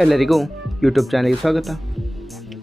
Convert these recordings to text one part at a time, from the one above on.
ಎಲ್ಲರಿಗೂ ಯೂಟ್ಯೂಬ್ ಚಾನಲ್ಗೆ ಸ್ವಾಗತ.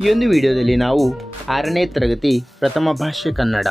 ಈ ಒಂದು ವಿಡಿಯೋದಲ್ಲಿ ನಾವು ಆರನೇ ತರಗತಿ ಪ್ರಥಮ ಭಾಷೆ ಕನ್ನಡ.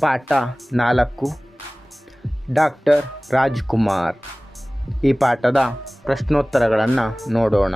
ಪಾಠ ನಾಲ್ಕು. ಡಾಕ್ಟರ್ ರಾಜ್ಕುಮಾರ್. ಈ ಪಾಠದ ಪ್ರಶ್ನೋತ್ತರಗಳನ್ನು ನೋಡೋಣ.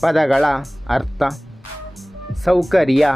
ಪದಗಳ ಅರ್ಥ. ಸೌಕರ್ಯ,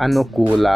ಅನುಕೂಲ.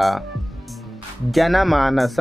ಜನಮಾನಸ,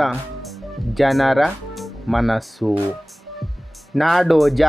ಜನರ ಮನಸ್ಸು. ನಾಡೋಜ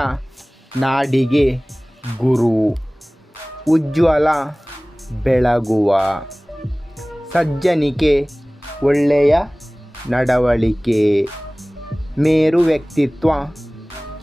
ನಾಡಿಗೆ ಗುರು. ಉಜ್ವಲ ಬೆಳಗುವ. ಸಜ್ಜನಿಕೆ ಒಳ್ಳೆಯ ನಡವಳಿಕೆ. ಮೇರು ವ್ಯಕ್ತಿತ್ವ,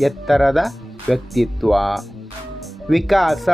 ಎತ್ತರದ ವ್ಯಕ್ತಿತ್ವ. ವಿಕಾಸ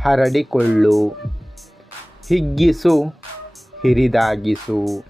ಹರಡಿಕೊಳ್ಳು. ಹಿಗ್ಗಿಸು, ಹಿರಿದಾಗಿಸು.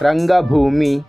ರಂಗಭೂಮಿ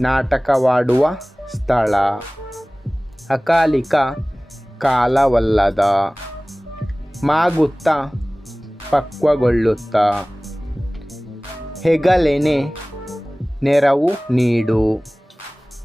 ನಾಟಕವಾಡುವ ಸ್ಥಳ. ಅಕಾಲಿಕ ಕಾಲವಲ್ಲದ ಮಾಗುತ್ತ ಪಕ್ವಗೊಳ್ಳುತ್ತಾ ಹೆಗಲೆನೆ ನೆರವು ನೀಡು.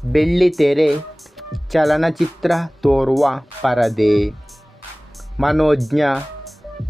ಬೆಳ್ಳಿತೆರೆ ಚಲನಚಿತ್ರ ತೋರುವ ಪರದೆ. ಮನೋಜ್ಞ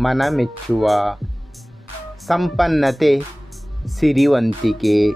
ಮನಮೆಚ್ಚುವ ಸಂಪನ್ನತೆ ಸಿರಿವಂತಿಕೆ.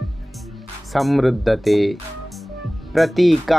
ಸಮೃದ್ಧತೆ ಪ್ರತೀಕ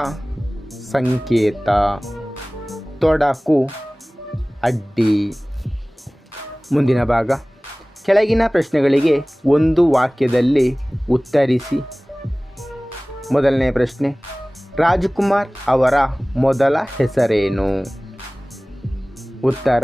ಸಂಕೇತ. ತೊಡಕು ಅಡ್ಡಿ. ಮುಂದಿನ ಭಾಗ. ಕೆಳಗಿನ ಪ್ರಶ್ನೆಗಳಿಗೆ ಒಂದು ವಾಕ್ಯದಲ್ಲಿ ಉತ್ತರಿಸಿ. ಮೊದಲನೇ ಪ್ರಶ್ನೆ, ರಾಜ್ಕುಮಾರ್ ಅವರ ಮೊದಲ ಹೆಸರೇನು? ಉತ್ತರ,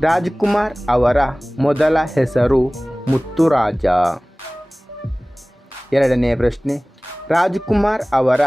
ರಾಜ್ಕುಮಾರ್ ಅವರ ಮೊದಲ ಹೆಸರು ಮುತ್ತುರಾಜ. ಎರಡನೇ ಪ್ರಶ್ನೆ, ರಾಜ್ಕುಮಾರ್ ಅವರ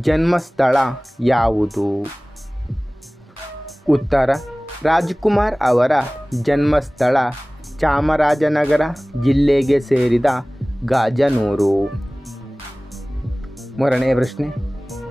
ಜನ್ಮಸ್ಥಳ ಯಾವುದು? ಉತ್ತರ. ರಾಜ್ಕುಮಾರ್ ಅವರ ಜನ್ಮಸ್ಥಳ ಚಾಮರಾಜನಗರ ಜಿಲ್ಲೆಗೆ ಸೇರಿದ ಗಾಜನೂರು. ಮೂರನೇ ಪ್ರಶ್ನೆ.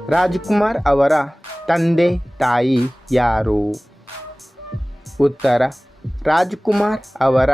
ರಾಜ್ಕುಮಾರ್ ಅವರ ತಂದೆ, ತಾಯಿ ಯಾರು? ಉತ್ತರ. ರಾಜ್ಕುಮಾರ್ ಅವರ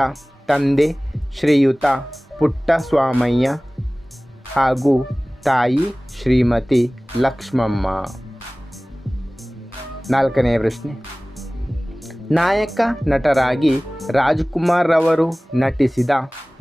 ತಂದೆ ಶ್ರೀಯುತ ಪುಟ್ಟಸ್ವಾಮಯ್ಯ ಹಾಗೂ ತಾಯಿ ಶ್ರೀಮತಿ ಲಕ್ಷ್ಮಮ್ಮ. ನಾಲ್ಕನೇ ಪ್ರಶ್ನೆ. ನಾಯಕ ನಟರಾಗಿ ರಾಜ್ಕುಮಾರ್ ಅವರು ನಟಿಸಿದ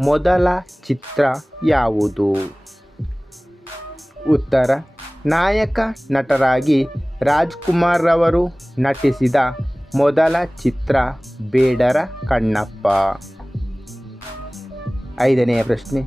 ಮೊದಲ ಚಿತ್ರ ಯಾವುದು? ಉತ್ತರ, ನಾಯಕ ನಟರಾಗಿ ರಾಜ್ಕುಮಾರ್ ಅವರು ನಟಿಸಿದ ಮೊದಲ ಚಿತ್ರ ಬೇಡರ ಕಣ್ಣಪ್ಪ. ಐದನೆಯ ಪ್ರಶ್ನೆ,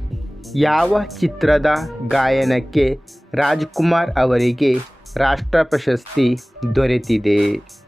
ಯಾವ ಚಿತ್ರದ ಗಾಯನಕ್ಕೆ ರಾಜ್ಕುಮಾರ್ ಅವರಿಗೆ ರಾಷ್ಟ್ರ ಪ್ರಶಸ್ತಿ ದೊರೆತಿದೆ?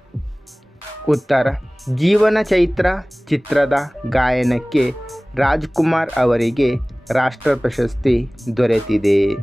ಉತ್ತರ. ಜೀವನ ಚೈತ್ರ ಚಿತ್ರದ ಗಾಯನಕ್ಕೆ ರಾಜ್ಕುಮಾರ್ ಅವರಿಗೆ ರಾಷ್ಟ್ರ ಪ್ರಶಸ್ತಿ ದೊರೆತಿದೆ.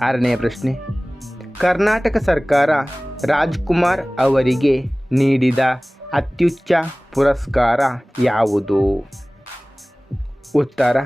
ಆರನೇ ಪ್ರಶ್ನೆ. ಕರ್ನಾಟಕ ಸರ್ಕಾರ ರಾಜ್ಕುಮಾರ್ ಅವರಿಗೆ ನೀಡಿದ ಅತ್ಯುಚ್ಚ ಪುರಸ್ಕಾರ ಯಾವುದು? ಉತ್ತರ.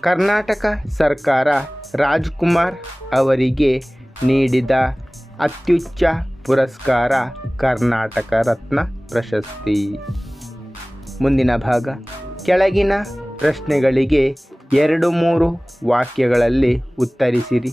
ಕರ್ನಾಟಕ ಸರ್ಕಾರ ರಾಜ್ಕುಮಾರ್ ಅವರಿಗೆ ನೀಡಿದ ಅತ್ಯುಚ್ಚ ಪುರಸ್ಕಾರ ಕರ್ನಾಟಕ ರತ್ನ ಪ್ರಶಸ್ತಿ. ಮುಂದಿನ ಭಾಗ. ಕೆಳಗಿನ ಪ್ರಶ್ನೆಗಳಿಗೆ ಎರಡು ಮೂರು ವಾಕ್ಯಗಳಲ್ಲಿ ಉತ್ತರಿಸಿರಿ.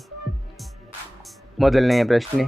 ಮೊದಲನೆಯ ಪ್ರಶ್ನೆ.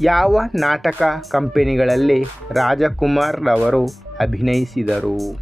ಯಾವ ನಾಟಕ ಕಂಪನಿಗಳಲ್ಲಿ ರಾಜಕುಮಾರ್ ರವರು ಅಭಿನಯಿಸಿದರು?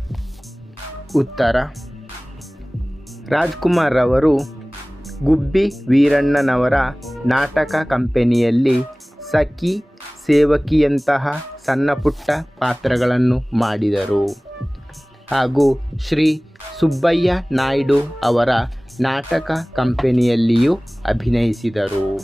ಉತ್ತರ. ರಾಜ್ಕುಮಾರ್ ರವರು ಗುಬ್ಬಿ ವೀರಣ್ಣನವರ ನಾಟಕ ಕಂಪನಿಯಲ್ಲಿ ಸಖಿ ಸೇವಕಿಯಂತಹ ಸಣ್ಣಪುಟ್ಟ ಪಾತ್ರಗಳನ್ನು ಮಾಡಿದರು. ಹಾಗೂ ಶ್ರೀ ಸುಬ್ಬಯ್ಯ ನಾಯ್ಡು ಅವರ ನಾಟಕ ಕಂಪನಿಯಲ್ಲಿಯೂ ಅಭಿನಯಿಸಿದರು.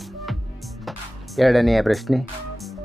ಎರಡನೆಯ ಪ್ರಶ್ನೆ,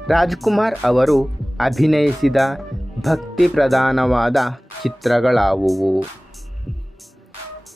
ರಾಜ್ಕುಮಾರ್ ಅವರು ಅಭಿನಯಿಸಿದ ಭಕ್ತಿ ಪ್ರಧಾನವಾದ ಚಿತ್ರಗಳಾವುವು?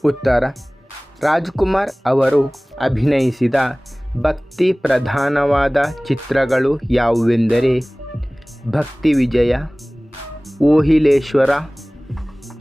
ಉತ್ತರ, ರಾಜ್ಕುಮಾರ್ ಅವರು ಅಭಿನಯಿಸಿದ ಭಕ್ತಿ ಪ್ರಧಾನವಾದ ಚಿತ್ರಗಳು ಯಾವುವೆಂದರೆ ಭಕ್ತಿ ವಿಜಯ, ಓಹಿಲೇಶ್ವರ,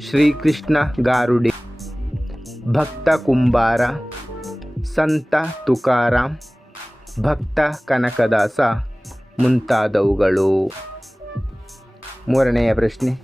ಶ್ರೀಕೃಷ್ಣ ಗಾರುಡಿ, ಭಕ್ತ ಕುಂಬಾರ, ಸಂತ ತುಕಾರಾಮ್ ಭಕ್ತ ಕನಕದಾಸ ಮುಂತಾದವುಗಳು. ಮೂರನೆಯ ಪ್ರಶ್ನೆ.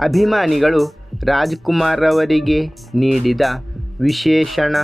ಅಭಿಮಾನಿಗಳು ರಾಜ್ಕುಮಾರ್ ಅವರಿಗೆ ನೀಡಿದ ವಿಶೇಷಣ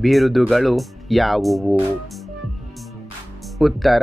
ಬಿರುದುಗಳು ಯಾವುವು? ಉತ್ತರ.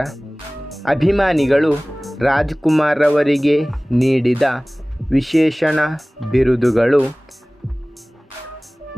ಅಭಿಮಾನಿಗಳು ರಾಜ್ಕುಮಾರ್ ಅವರಿಗೆ ನೀಡಿದ ವಿಶೇಷಣ ಬಿರುದುಗಳು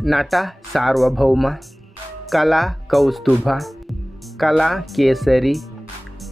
ನಟ ಸಾರ್ವಭೌಮ, ಕಲಾ ಕೌಸ್ತುಭ, ಕಲಾ ಕೇಸರಿ,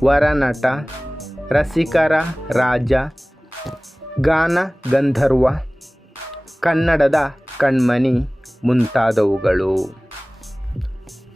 ವರನಟ, ರಸಿಕರ ರಾಜ, ಗಾನ ಗಂಧರ್ವ, ಕನ್ನಡದ ಕಣ್ಮಣಿ ಮುಂತಾದವುಗಳು.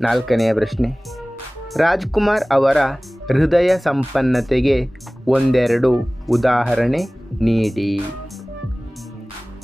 ನಾಲ್ಕನೆಯ ಪ್ರಶ್ನೆ. ರಾಜ್ಕುಮಾರ್ ಅವರ ಹೃದಯ ಸಂಪನ್ನತೆಗೆ ಒಂದೆರಡು ಉದಾಹರಣೆ ನೀಡಿ.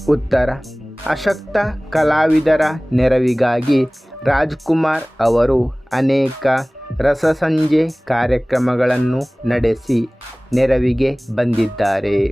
ಉತ್ತರ. ಅಶಕ್ತ ಕಲಾವಿದರ ನೆರವಿಗಾಗಿ ರಾಜ್ಕುಮಾರ್ ಅವರು ಅನೇಕ ರಸಸಂಜೆ ಕಾರ್ಯಕ್ರಮಗಳನ್ನು ನಡೆಸಿ ನೆರವಿಗೆ ಬಂದಿದ್ದಾರೆ.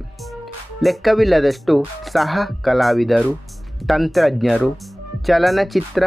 ಲೆಕ್ಕವಿಲ್ಲದಷ್ಟು ಸಹ ಕಲಾವಿದರು, ತಂತ್ರಜ್ಞರು, ಚಲನಚಿತ್ರ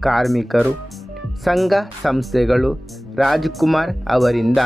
ಕಾರ್ಮಿಕರು ಸಂಘ ಸಂಸ್ಥೆಗಳು ರಾಜ್ಕುಮಾರ್ ಅವರಿಂದ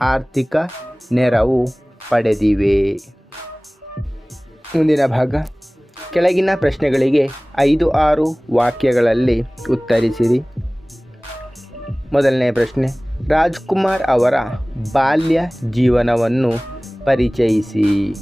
ಆರ್ಥಿಕ ನೆರವು ಪಡೆದಿವೆ. ಮುಂದಿನ ಭಾಗ. ಕೆಳಗಿನ ಪ್ರಶ್ನೆಗಳಿಗೆ ಐದು ಆರು ವಾಕ್ಯಗಳಲ್ಲಿ ಉತ್ತರಿಸಿರಿ. ಮೊದಲನೇ ಪ್ರಶ್ನೆ, ರಾಜ್ಕುಮಾರ್ ಅವರ ಬಾಲ್ಯ ಜೀವನವನ್ನು ಪರಿಚಯಿಸಿ.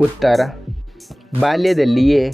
ಉತ್ತರ, ಬಾಲ್ಯದಲ್ಲಿಯೇ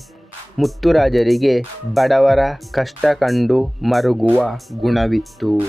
ಮುತ್ತುರಾಜರಿಗೆ ಬಡವರ ಕಷ್ಟ ಕಂಡು ಮರುಗುವ ಗುಣವಿತ್ತು.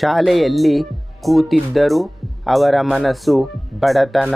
ಶಾಲೆಯಲ್ಲಿ ಕೂತಿದ್ದರೂ ಅವರ ಮನಸ್ಸು ಬಡತನ,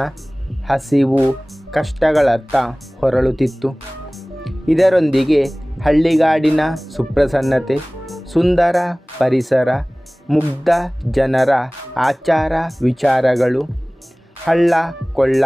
ಹಸಿವು, ಕಷ್ಟಗಳತ್ತ ಹೊರಳುತ್ತಿತ್ತು. ಇದರೊಂದಿಗೆ ಹಳ್ಳಿಗಾಡಿನ ಸುಪ್ರಸನ್ನತೆ, ಸುಂದರ ಪರಿಸರ, ಮುಗ್ಧ ಜನರ ಆಚಾರ ವಿಚಾರಗಳು, ಹಳ್ಳ, ಕೊಳ್ಳ,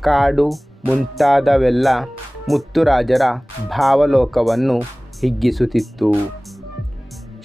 ಕಾಡು ಮುಂತಾದವೆಲ್ಲ ಮುತ್ತುರಾಜರ ಭಾವಲೋಕವನ್ನು ಹಿಗ್ಗಿಸುತ್ತಿತ್ತು.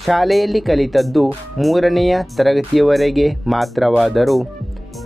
ಶಾಲೆಯಲ್ಲಿ ಕಲಿತದ್ದು ಮೂರನೆಯ ತರಗತಿಯವರೆಗೆ ಮಾತ್ರವಾದರೂ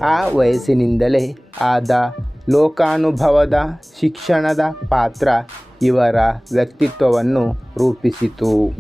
ಆ ವಯಸ್ಸಿನಿಂದಲೇ ಆದ ಲೋಕಾನುಭವದ ಶಿಕ್ಷಣದ ಪಾತ್ರ ಇವರ ವ್ಯಕ್ತಿತ್ವವನ್ನು ರೂಪಿಸಿತು.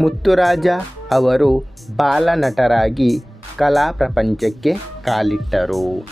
ಮುತ್ತುರಾಜ ಅವರು ಬಾಲನಟರಾಗಿ ಕಲಾ ಪ್ರಪಂಚಕ್ಕೆ ಕಾಲಿಟ್ಟರು.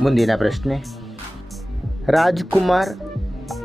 ಮುಂದಿನ ಪ್ರಶ್ನೆ. ರಾಜ್ಕುಮಾರ್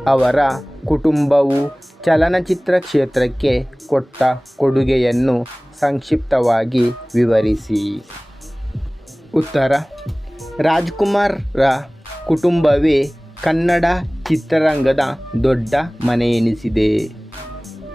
ಅವರ ಕುಟುಂಬವು ಚಲನಚಿತ್ರ ಕ್ಷೇತ್ರಕ್ಕೆ ಕೊಟ್ಟ ಕೊಡುಗೆಯನ್ನು ಸಂಕ್ಷಿಪ್ತವಾಗಿ ವಿವರಿಸಿ. ಉತ್ತರ. ರಾಜ್ಕುಮಾರ್ರ ಕುಟುಂಬವೇ ಕನ್ನಡ ಚಿತ್ರರಂಗದ ದೊಡ್ಡ ಮನೆಯೆನಿಸಿದೆ.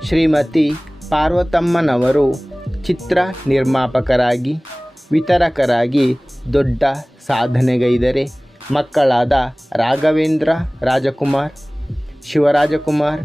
ಶ್ರೀಮತಿ ಪಾರ್ವತಮ್ಮನವರು ಚಿತ್ರ ನಿರ್ಮಾಪಕರಾಗಿ, ವಿತರಕರಾಗಿ ದೊಡ್ಡ ಸಾಧನೆಗೈದರೆ ಮಕ್ಕಳಾದ ರಾಘವೇಂದ್ರ ರಾಜಕುಮಾರ್, ಶಿವರಾಜಕುಮಾರ್,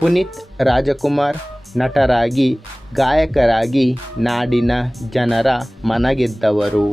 ಪುನೀತ್ ರಾಜಕುಮಾರ್ ನಟರಾಗಿ, ಗಾಯಕರಾಗಿ ನಾಡಿನ ಜನರ ಮನಗೆದ್ದವರು.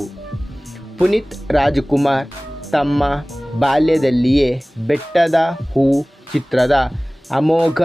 ಪುನೀತ್ ರಾಜಕುಮಾರ್ ತಮ್ಮ ಬಾಲ್ಯದಲ್ಲಿಯೇ ಬೆಟ್ಟದ ಹೂ ಚಿತ್ರದ ಅಮೋಘ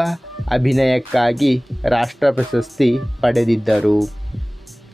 ಅಭಿನಯಕ್ಕಾಗಿ ರಾಷ್ಟ್ರ ಪ್ರಶಸ್ತಿ ಪಡೆದಿದ್ದರು.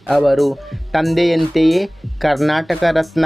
ಅವರು ತಂದೆಯಂತೆಯೇ ಕರ್ನಾಟಕ ರತ್ನ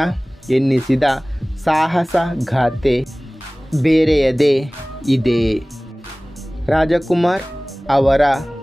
ಎನ್ನಿಸಿದ ಸಾಹಸ ಗಾಥೆ ಬೇರೆಯದೇ ಇದೆ. ರಾಜಕುಮಾರ್ ಅವರ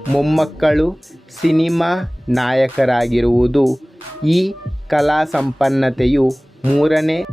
ಮೊಮ್ಮಕ್ಕಳು ಸಿನಿಮಾ ನಾಯಕರಾಗಿರುವುದು ಈ ಕಲಾ ಸಂಪನ್ನತೆಯು ಮೂರನೇ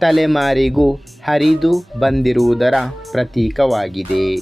ತಲೆಮಾರಿಗೂ ಹರಿದು ಬಂದಿರುವುದರ ಪ್ರತೀಕವಾಗಿದೆ.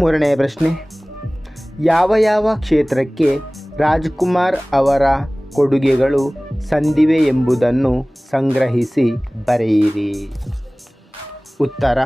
ಮೂರನೆಯ ಪ್ರಶ್ನೆ. ಯಾವ ಯಾವ ಕ್ಷೇತ್ರಕ್ಕೆ ರಾಜ್ಕುಮಾರ್ ಅವರ ಕೊಡುಗೆಗಳು ಸಂದಿವೆ ಎಂಬುದನ್ನು ಸಂಗ್ರಹಿಸಿ ಬರೆಯಿರಿ. ಉತ್ತರ.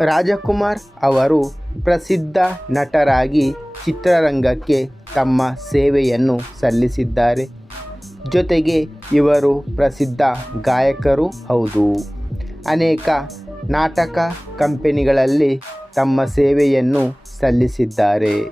ರಾಜಕುಮಾರ್ ಅವರು ಪ್ರಸಿದ್ಧ ನಟರಾಗಿ ಚಿತ್ರರಂಗಕ್ಕೆ ತಮ್ಮ ಸೇವೆಯನ್ನು ಸಲ್ಲಿಸಿದ್ದಾರೆ. ಜೊತೆಗೆ ಇವರು ಪ್ರಸಿದ್ಧ ಗಾಯಕರೂ ಹೌದು. ಅನೇಕ ನಾಟಕ ಕಂಪನಿಗಳಲ್ಲಿ ತಮ್ಮ ಸೇವೆಯನ್ನು ಸಲ್ಲಿಸಿದ್ದಾರೆ.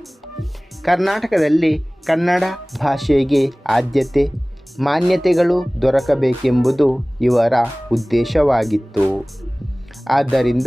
ಕರ್ನಾಟಕದಲ್ಲಿ ಕನ್ನಡ ಭಾಷೆಗೆ ಆದ್ಯತೆ ಮಾನ್ಯತೆಗಳು ದೊರಕಬೇಕೆಂಬುದು ಇವರ ಉದ್ದೇಶವಾಗಿತ್ತು. ಆದ್ದರಿಂದ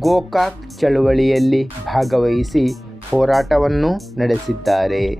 ಗೋಕಾಕ್ ಚಳುವಳಿಯಲ್ಲಿ ಭಾಗವಹಿಸಿ ಹೋರಾಟವನ್ನು ನಡೆಸಿದ್ದಾರೆ.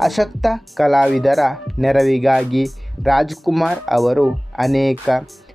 ಅಶಕ್ತ ಕಲಾವಿದರ ನೆರವಿಗಾಗಿ ರಾಜ್ಕುಮಾರ್ ಅವರು ಅನೇಕ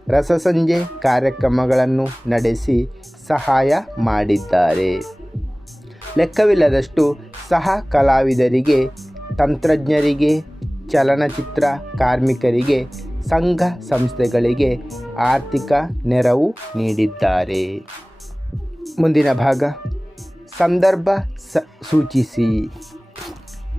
ರಸಸಂಜೆ ಕಾರ್ಯಕ್ರಮಗಳನ್ನು ನಡೆಸಿ ಸಹಾಯ ಮಾಡಿದ್ದಾರೆ. ಲೆಕ್ಕವಿಲ್ಲದಷ್ಟು ಸಹ ಕಲಾವಿದರಿಗೆ, ತಂತ್ರಜ್ಞರಿಗೆ ಚಲನಚಿತ್ರ ಕಾರ್ಮಿಕರಿಗೆ, ಸಂಘ ಸಂಸ್ಥೆಗಳಿಗೆ ಆರ್ಥಿಕ ನೆರವು ನೀಡಿದ್ದಾರೆ. ಮುಂದಿನ ಭಾಗ, ಸಂದರ್ಭ ಸ, ಸೂಚಿಸಿ.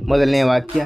ಮೊದಲನೇ ವಾಕ್ಯ,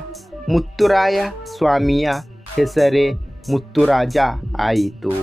ಮುತ್ತುರಾಯ ಸ್ವಾಮಿಯ ಹೆಸರೇ ಮುತ್ತುರಾಜ ಆಯಿತು.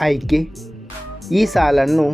ಆಯ್ಕೆ, ಈ ಸಾಲನ್ನು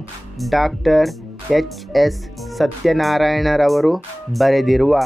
ಡಾಕ್ಟರ್ ಎಚ್ ಎಸ್ ಸತ್ಯನಾರಾಯಣರವರು ಬರೆದಿರುವ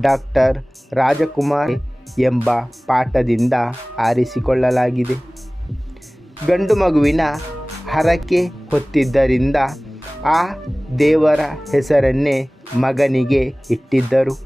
ಡಾಕ್ಟರ್ ರಾಜಕುಮಾರ್ ಎಂಬ ಪಾಠದಿಂದ ಆರಿಸಿಕೊಳ್ಳಲಾಗಿದೆ. ಗಂಡು ಮಗುವಿನ ಹರಕೆ ಹೊತ್ತಿದ್ದರಿಂದ ಆ ದೇವರ ಹೆಸರನ್ನೇ ಮಗನಿಗೆ ಇಟ್ಟಿದ್ದರು.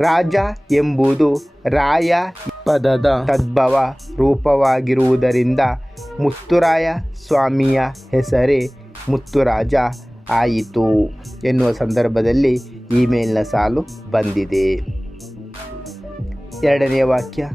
ರಾಜ ಎಂಬುದು ರಾಯ ಪದದ ತದ್ಭವ ರೂಪವಾಗಿರುವುದರಿಂದ ಮುತ್ತುರಾಯ ಸ್ವಾಮಿಯ ಹೆಸರೇ ಮುತ್ತುರಾಜ ಆಯಿತು ಎನ್ನುವ ಸಂದರ್ಭದಲ್ಲಿ ಈ ಮೇಲಿನ ಸಾಲು ಬಂದಿದೆ. ಎರಡನೆಯ ವಾಕ್ಯ.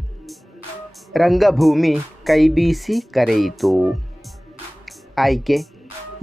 ರಂಗಭೂಮಿ ಕೈಬೀಸಿ ಕರೆಯಿತು. ಆಯ್ಕೆ.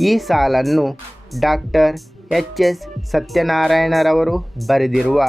ಈ ಸಾಲನ್ನು ಡಾಕ್ಟರ್ ಎಚ್ ಎಸ್ ಸತ್ಯನಾರಾಯಣರವರು ಬರೆದಿರುವ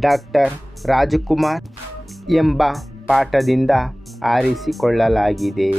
ಡಾಕ್ಟರ್ ರಾಜಕುಮಾರ್ ಎಂಬ ಪಾಠದಿಂದ ಆರಿಸಿಕೊಳ್ಳಲಾಗಿದೆ.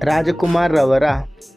ರಾಜಕುಮಾರ್ ರವರ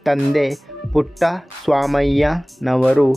ತಂದೆ ಪುಟ್ಟ ಸ್ವಾಮಯ್ಯನವರು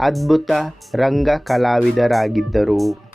ಅದ್ಭುತ ರಂಗ ಕಲಾವಿದರಾಗಿದ್ದರು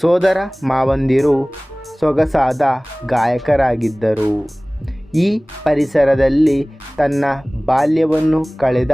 ಸೋದರ ಮಾವಂದಿರು ಸೊಗಸಾದ ಗಾಯಕರಾಗಿದ್ದರು. ಈ ಪರಿಸರದಲ್ಲಿ ತನ್ನ ಬಾಲ್ಯವನ್ನು ಕಳೆದ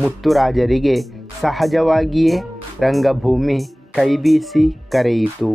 ಮುತ್ತುರಾಜರಿಗೆ ಸಹಜವಾಗಿಯೇ ರಂಗಭೂಮಿ ಕೈಬೀಸಿ ಕರೆಯಿತು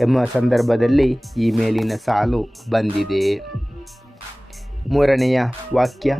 ಎಂಬ ಸಂದರ್ಭದಲ್ಲಿ ಈ ಮೇಲಿನ ಸಾಲು ಬಂದಿದೆ. ಮೂರನೆಯ ವಾಕ್ಯ,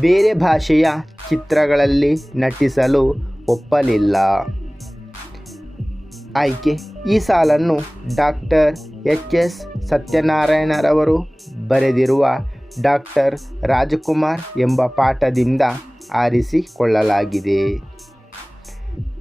ಬೇರೆ ಭಾಷೆಯ ಚಿತ್ರಗಳಲ್ಲಿ ನಟಿಸಲು ಒಪ್ಪಲಿಲ್ಲ. ಆಯ್ಕೆ. ಈ ಸಾಲನ್ನು ಡಾಕ್ಟರ್ ಎಚ್ ಎಸ್ ಸತ್ಯನಾರಾಯಣರವರು ಬರೆದಿರುವ ಡಾಕ್ಟರ್ ರಾಜಕುಮಾರ್ ಎಂಬ ಪಾಠದಿಂದ ಆರಿಸಿಕೊಳ್ಳಲಾಗಿದೆ.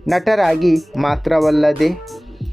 ನಟರಾಗಿ ಮಾತ್ರವಲ್ಲದೆ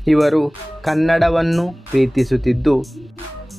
ಇವರು ಕನ್ನಡವನ್ನು ಪ್ರೀತಿಸುತ್ತಿದ್ದು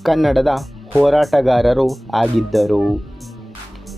ಕನ್ನಡದ ಹೋರಾಟಗಾರರು ಆಗಿದ್ದರು.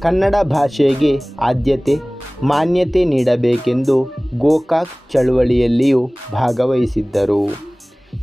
ಕನ್ನಡ ಭಾಷೆಗೆ ಆದ್ಯತೆ ಮಾನ್ಯತೆ ನೀಡಬೇಕೆಂದು ಗೋಕಾಕ್ ಚಳುವಳಿಯಲ್ಲಿಯೂ ಭಾಗವಹಿಸಿದ್ದರು.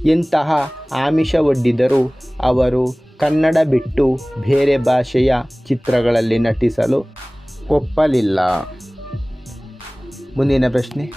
ಇಂತಹ ಆಮಿಷವೊಡ್ಡಿದರೂ ಅವರು ಕನ್ನಡ ಬಿಟ್ಟು ಬೇರೆ ಭಾಷೆಯ ಚಿತ್ರಗಳಲ್ಲಿ ನಟಿಸಲು ಒಪ್ಪಲಿಲ್ಲ. ಮುಂದಿನ ಪ್ರಶ್ನೆ.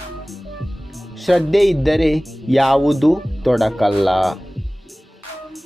ಶ್ರದ್ಧೆ ಇದ್ದರೆ ಯಾವುದೂ ತೊಡಕಲ್ಲ.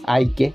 ಆಯ್ಕೆ.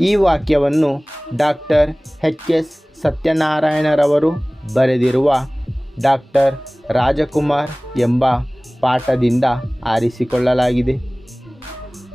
ಈ ವಾಕ್ಯವನ್ನು ಡಾಕ್ಟರ್ ಎಚ್ ಎಸ್ ಸತ್ಯನಾರಾಯಣರವರು ಬರೆದಿರುವ ಡಾಕ್ಟರ್ ರಾಜಕುಮಾರ್ ಎಂಬ ಪಾಠದಿಂದ ಆರಿಸಿಕೊಳ್ಳಲಾಗಿದೆ.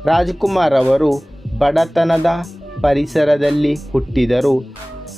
ರಾಜಕುಮಾರ್ ಅವರು ಬಡತನದ ಪರಿಸರದಲ್ಲಿ ಹುಟ್ಟಿದರು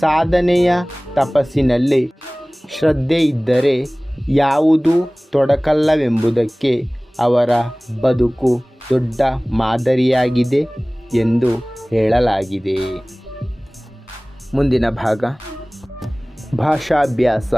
ಸಾಧನೆಯ ತಪಸ್ಸಿನಲ್ಲಿ ಶ್ರದ್ಧೆ ಇದ್ದರೆ ಯಾವುದೂ ತೊಡಕಲ್ಲವೆಂಬುದಕ್ಕೆ ಅವರ ಬದುಕು ದೊಡ್ಡ ಮಾದರಿಯಾಗಿದೆ ಎಂದು ಹೇಳಲಾಗಿದೆ. ಮುಂದಿನ ಭಾಗ. ಭಾಷಾಭ್ಯಾಸ.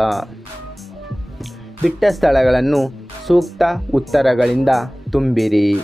ಬಿಟ್ಟ ಸ್ಥಳಗಳನ್ನು ಸೂಕ್ತ ಉತ್ತರಗಳಿಂದ ತುಂಬಿರಿ.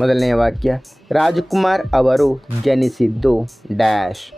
ಮೊದಲನೆಯ ವಾಕ್ಯ, ರಾಜ್ಕುಮಾರ್ ಅವರು ಜನಿಸಿದ್ದು ಡ್ಯಾಶ್.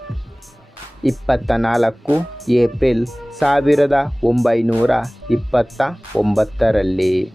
ಇಪ್ಪತ್ತ ನಾಲ್ಕು ಏಪ್ರಿಲ್ ಸಾವಿರದ ಒಂಬೈನೂರ ಇಪ್ಪತ್ತ ಒಂಬತ್ತರಲ್ಲಿ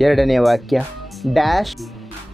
ಎರಡನೇ ವಾಕ್ಯ, ಡ್ಯಾಶ್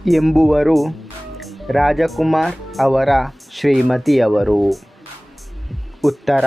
ಎಂಬುವರು ರಾಜಕುಮಾರ್ ಅವರ ಶ್ರೀಮತಿಯವರು. ಉತ್ತರ,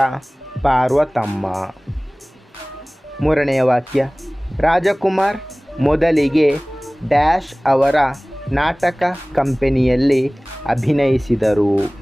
ಪಾರ್ವತಮ್ಮ. ಮೂರನೆಯ ವಾಕ್ಯ. ರಾಜಕುಮಾರ್ ಮೊದಲಿಗೆ ಡ್ಯಾಶ್ ಅವರ ನಾಟಕ ಕಂಪನಿಯಲ್ಲಿ ಅಭಿನಯಿಸಿದರು.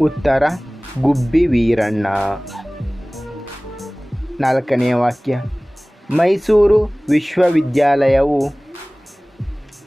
ಉತ್ತರ, ಗುಬ್ಬಿ ವೀರಣ್ಣ. ನಾಲ್ಕನೆಯ ವಾಕ್ಯ. ಮೈಸೂರು ವಿಶ್ವವಿದ್ಯಾಲಯವು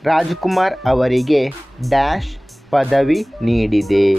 ರಾಜ್ಕುಮಾರ್ ಅವರಿಗೆ ಡ್ಯಾಶ್ ಪದವಿ ನೀಡಿದೆ.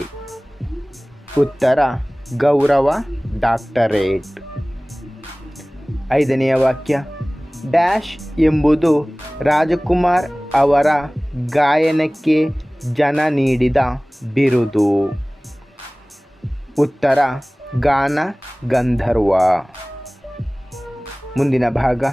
ಉತ್ತರ, ಗೌರವ ಡಾಕ್ಟರೇಟ್. ಐದನೆಯ ವಾಕ್ಯ. ಡ್ಯಾಶ್ ಎಂಬುದು ರಾಜಕುಮಾರ್ ಅವರ ಗಾಯನಕ್ಕೆ ಜನ ನೀಡಿದ ಬಿರುದು. ಉತ್ತರ, ಗಾನ ಗಂಧರ್ವ. ಮುಂದಿನ ಭಾಗ,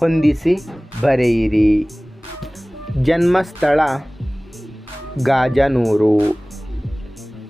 ಹೊಂದಿಸಿ ಬರೆಯಿರಿ. ಜನ್ಮಸ್ಥಳ, ಗಾಜನೂರು.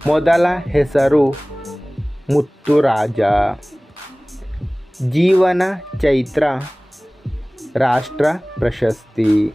ಮೊದಲ ಹೆಸರು ಮುತ್ತುರಾಜ. ಜೀವನ ಚೈತ್ರ ರಾಷ್ಟ್ರ ಪ್ರಶಸ್ತಿ.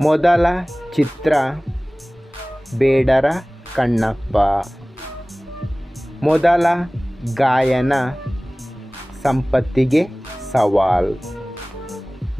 ಮೊದಲ ಚಿತ್ರ ಬೇಡರ ಕಣ್ಣಪ್ಪ. ಮೊದಲ ಗಾಯನ ಸಂಪತ್ತಿಗೆ ಸವಾಲ್.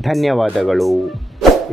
ಧನ್ಯವಾದಗಳು.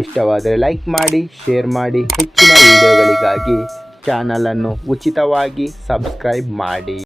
ಇಷ್ಟವಾದರೆ ಲೈಕ್ ಮಾಡಿ, ಶೇರ್ ಮಾಡಿ, ಹೆಚ್ಚಿನ ವಿಡಿಯೋಗಳಿಗಾಗಿ ಚಾನಲನ್ನು ಉಚಿತವಾಗಿ ಸಬ್ಸ್ಕ್ರೈಬ್ ಮಾಡಿ.